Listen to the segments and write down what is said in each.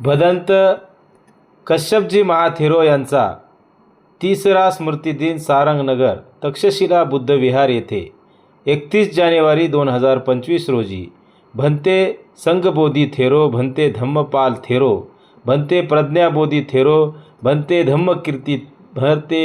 भदंत कश्यपजी महाथेरो यांचा तिसरा स्मृतिदिन सारंगनगर तक्षशिला बुद्धविहार येथे एकतीस जानेवारी दोन हजार पंचवीस रोजी. भंते संगबोधी थेरो भंते धम्मपाल थेरो भंते प्रज्ञाबोधी थेरो भंते धम्मकीर्ती भंते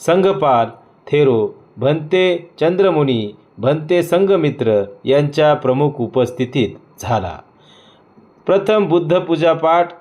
संघपाल थेरो भंते चंद्रमुनी भंते संघमित्र यांच्या प्रमुख उपस्थितीत झाला. प्रथम बुद्ध पूजापाठ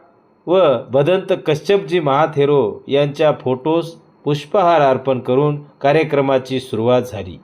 व भदंत कश्यपजी महाथेरो यांच्या फोटोस पुष्पहार अर्पण करून कार्यक्रमाची सुरुवात झाली.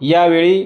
यावेळी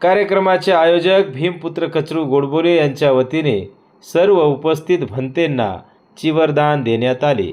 कार्यक्रमाचे आयोजक भीमपुत्र कचरू गोडबोले यांच्या वतीने सर्व उपस्थित भंतेंना चिवरदान देण्यात आले.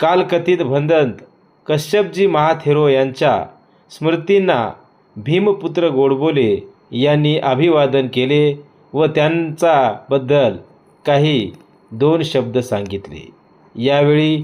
कालकथित भंदंत कश्यपजी महाथेरो यांच्या स्मृतींना भीमपुत्र गोडबोले यांनी अभिवादन केले व त्यांचा बद्दल काही दोन शब्द सांगितले. यावेळी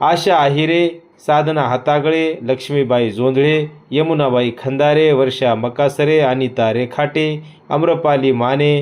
आशा आहिरे साधना हातागळे लक्ष्मीबाई जोंधळे यमुनाबाई खंदारे वर्षा मकासरे अनिता रेखाटे अम्रपाली माने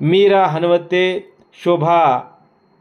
मीरा हनवते शोभा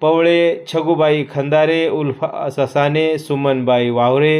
पवळे छगुबाई खंदारे उल्फा ससाने सुमनबाई वावरे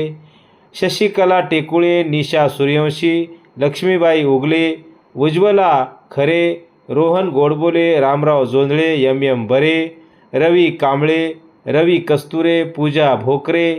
शशिकला टेकुळे निशा सूर्यवंशी लक्ष्मीबाई उगले उज्ज्वला खरे रोहन गोडबोले रामराव जोंधळे यम यम बरे रवी कांबळे रवी कस्तुरे पूजा भोकरे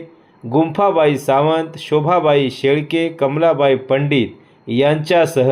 गुंफाबाई सावंत शोभाबाई शेळके कमलाबाई पंडित यांच्यासह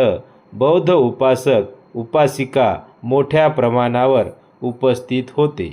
बौद्ध उपासक उपासिका मोठ्या प्रमाणावर उपस्थित होते.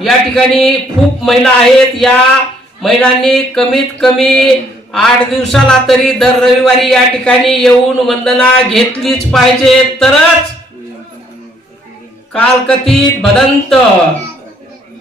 या ठिकाणी खूप महिला आहेत. या महिलांनी कमीत कमी आठ दिवसाला तरी दर रविवारी या ठिकाणी येऊन वंदना घेतलीच पाहिजे. तरच कालकथित भदंत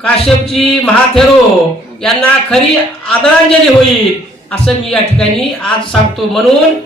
काश्यपजी महाथेरो यांना खरी आदरांजली होईल असं मी या ठिकाणी आज सांगतो. म्हणून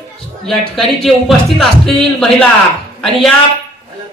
या ठिकाणी जे उपस्थित असतील महिला आणि या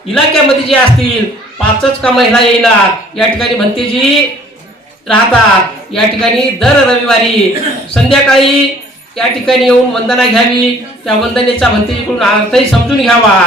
इलाक्यामध्ये जे असतील पाचच का महिला येणार? या ठिकाणी भंतेजी राहतात. या ठिकाणी दर रविवारी संध्याकाळी या ठिकाणी येऊन वंदना घ्यावी. त्या वंदनेचा भंतेजीकडून अर्थही समजून घ्यावा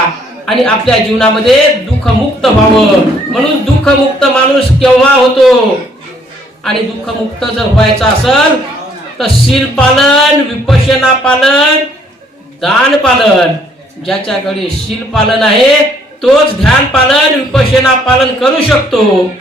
आणि आपल्या जीवनामध्ये दुःखमुक्त व्हावं. म्हणून दुःखमुक्त माणूस केव्हा होतो? आणि दुःखमुक्त जर व्हायचं असेल तर शील पालन विपशना पालन दान पालन. ज्याच्याकडे शील पालन आहे तोच ध्यान पालन विपशना पालन करू शकतो.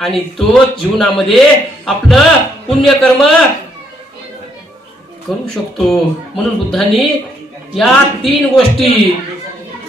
आणि तोच जीवनामध्ये आपलं पुण्यकर्म करू शकतो. म्हणून बुद्धांनी या तीन गोष्टी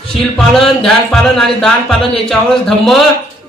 शील पालन ध्यान पालन आणि दान पालन याच्यावरच धम्म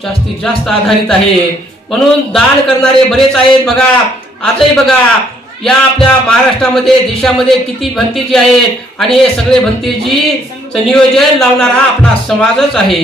जास्तीत जास्त आधारित आहे. म्हणून दान करणारे बरेच आहेत बघा. आजही बघा. या आपल्या महाराष्ट्रामध्ये देशामध्ये किती भंतीजी आहेत आणि हे सगळे भंतीजीचं नियोजन लावणारा आपला समाजच आहे.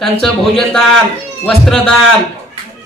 त्यांचं भोजनदान वस्त्रदान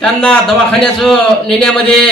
त्यांना दवाखान्याचं नेण्यामध्ये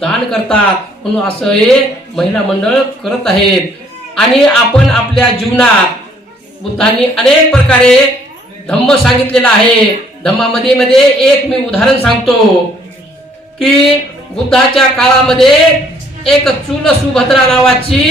दान करतात म्हणून असं हे महिला मंडळ करत आहेत. आणि आपण आपल्या जीवनात बुद्धांनी अनेक प्रकारे धम्म सांगितलेला आहे. धम्मामध्ये मध्ये एक मी उदाहरण सांगतो की बुद्धाच्या काळामध्ये एक चूल सुभद्रा नावाची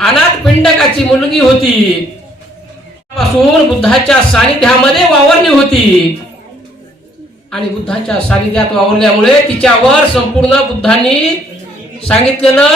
अनाथ पिंडकाची मुलगी होती. पासून बुद्धाच्या सानिध्यामध्ये वावरली होती. आणि बुद्धाच्या सानिध्यात वावरल्यामुळे तिच्यावर संपूर्ण बुद्धांनी सांगितलेलं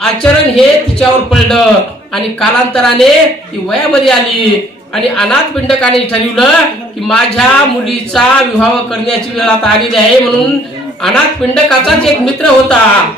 आचरण हे तिच्यावर पडलं. आणि कालांतराने ती वयामध्ये आली. आणि अनाथ पिंडकाने ठरवलं की माझ्या मुलीचा विवाह करण्याची वेळ आता आलेली आहे म्हणून अनाथ पिंडकाचाच एक मित्र होता.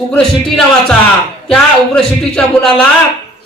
उग्रशिटी नावाचा. त्या उग्रशिटीच्या मुलाला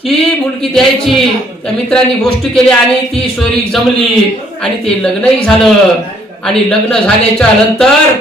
ही मुलगी द्यायची. त्या मित्रांनी गोष्ट केली आणि ती सोरी जमली. आणि ते लग्नही झालं. आणि लग्न झाल्याच्यानंतर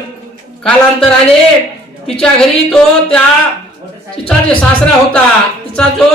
कालांतराने तिच्या घरी तो त्या तिचा जे सासरा होता तिचा जो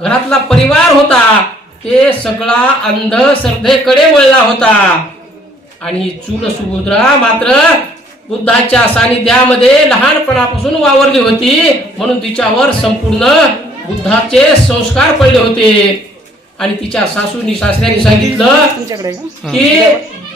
घरातला परिवार होता ते सगळा अंध श्रद्धेकडे वळला होता. आणि चूल सुभद्रा मात्र बुद्धाच्या सानिध्यामध्ये लहानपणापासून वावरली होती. म्हणून तिच्यावर संपूर्ण बुद्धाचे संस्कार पडले होते. आणि तिच्या सासूनी सासऱ्याने सांगितलं की?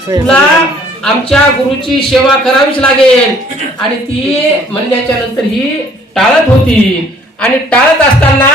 तुला आमच्या गुरुची सेवा करावीच लागेल. आणि ती म्हणल्याच्या नंतर ही टाळत होती. आणि टाळत असताना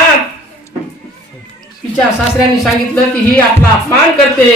तिच्या सासऱ्यांनी सांगितलं की ही आपला अपमान करते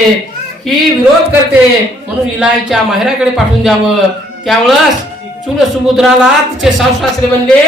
ही विरोध करते. म्हणून हिला हिच्या माहेराकडे पाठवून द्यावं. त्यावेळेस चुल सुमुद्राला तिचे सासू सासरे म्हणले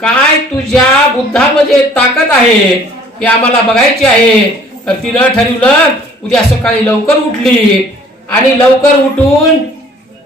काय तुझ्या बुद्धामध्ये ताकद आहे? हे आम्हाला बघायची आहे. तर तिनं ठरवलं उद्या सकाळी लवकर उठली आणि लवकर उठून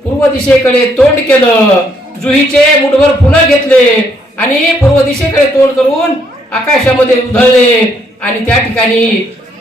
पूर्व दिशेकडे तोंड केलं. जुहीचे मुठभर फुलं घेतले आणि पूर्व दिशेकडे तोंड करून आकाशामध्ये उधळले. आणि त्या ठिकाणी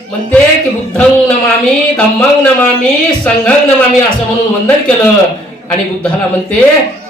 म्हणते की बुद्धंग नमामी धम्मंग नमामी संघंग नमामी असं म्हणून वंदन केलं. आणि बुद्धाला म्हणते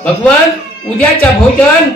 भगवान उद्याच्या भोजन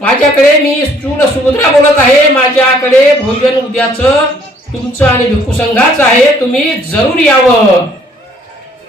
माझ्याकडे मी चूल सुमुद्रा बोलत आहे. माझ्याकडे भोजन उद्याचं तुमचं आणि भिक्खू संघाचं आहे. तुम्ही जरूर यावं.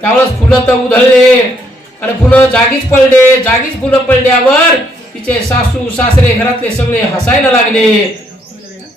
त्यावेळेस फुलं तर उधळले आणि फुलं जागीच पडले. जागीच फुलं पडल्यावर तिचे सासू सासरे घरातले सगळे हसायला लागले.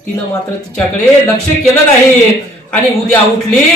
तिनं मात्र तिच्याकडे लक्ष केलं नाही. आणि उद्या उठली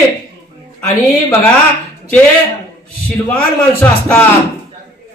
आणि बघा जे शिलवान माणसं असतात.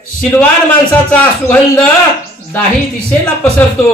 शिलवान माणसाचा सुगंध दाही दिशेला पसरतो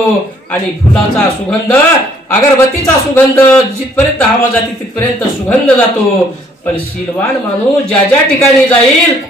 आणि फुलाचा सुगंध अगरबत्तीचा सुगंध जिथपर्यंत हवा जाते तिथपर्यंत सुगंध जातो. पण शिलवान माणूस ज्या ज्या ठिकाणी जाईल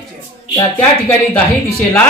त्या त्या ठिकाणी दाही दिशेला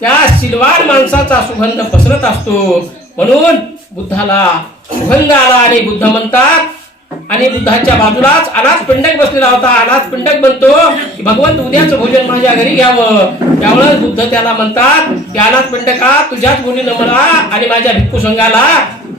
त्या शिलवान माणसाचा सुगंध पसरत असतो. म्हणून बुद्धाला सुगंध आला आणि बुद्ध म्हणतात आणि बुद्धाच्या बाजूलाच अनाथ पिंडक बसलेला होता. अनाथ पिंडक म्हणतो की भगवंत उद्याचं भोजन माझ्या घरी घ्यावं. त्यामुळे बुद्ध त्याला म्हणतात की अनाथ पिंडका तुझ्याच मुलीनं मला आणि माझ्या भिक्खू संघाला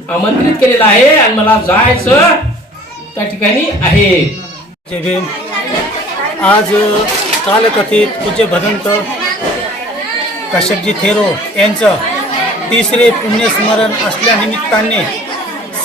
आमंत्रित केलेलं आहे आणि मला जायचं त्या ठिकाणी आहे. आज कालकथित पूज्य भदंत कश्यपजी थेरो यांचं तिसरे पुण्यस्मरण असल्या निमित्ताने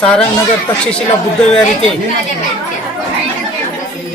सारंगनगर तक्षशिला बुद्धविहार इथे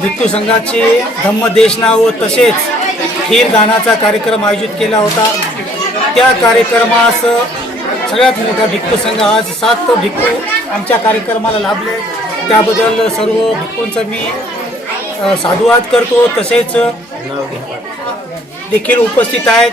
भिक्खू संघाचे धम्मदेशना व तसेच खीरदानाचा कार्यक्रम आयोजित केला होता. त्या कार्यक्रमास सगळ्यात मोठा भिक्खू संघ आज सात भिक्खू आमच्या कार्यक्रमाला लाभले. त्याबद्दल सर्व भिक्खूंचं मी साधुवाद करतो. तसेच देखील उपस्थित आहेत.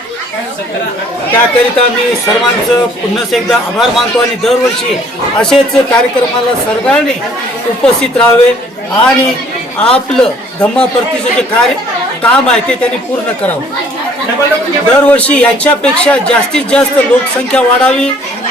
त्याकरिता मी सर्वांचं पुन्हा एकदा आभार मानतो आणि दरवर्षी असेच कार्यक्रमाला सर्वांनी उपस्थित राहावे आणि आपलं धम्माप्रतीचं जे कार्य काम आहे ते त्यांनी पूर्ण करावं. दरवर्षी याच्यापेक्षा जास्तीत जास्त लोकसंख्या वाढावी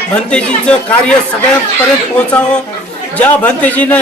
भंतेजींचं कार्य सगळ्यांपर्यंत पोहोचावं. ज्या भंतेजीनं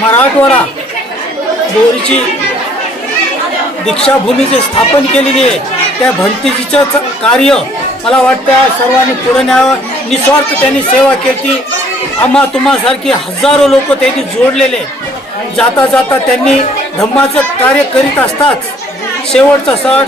मराठवाडा बोरीची दीक्षाभूमी जे स्थापन केलेली आहे त्या भंतीजीचंच कार्य मला वाटतं सर्वांनी पुढे न्यावं. निस्वार्थ त्यांनी सेवा केली. आम्हा तुम्हासारखी हजारो लोक त्यांनी जोडलेले. जाता जाता त्यांनी धम्माचं कार्य करीत असताच शेवटचा सण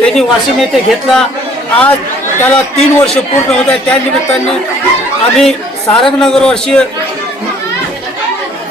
त्यांनी वाशिम येथे घेतला. आज त्याला तीन वर्ष पूर्ण होत आहे त्यानिमित्ताने आम्ही सारंगनगर वर्षीय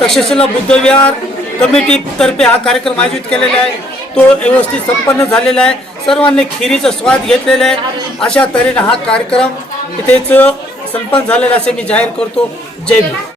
तक्षशिला बुद्धविहार कमिटीतर्फे हा कार्यक्रम आयोजित केलेला आहे. तो व्यवस्थित संपन्न झालेला आहे. सर्वांनी खिरीचा स्वाद घेतलेला आहे. अशा तऱ्हेने हा कार्यक्रम इथेच संपन्न झालेला असे मी जाहीर करतो. जय भीम.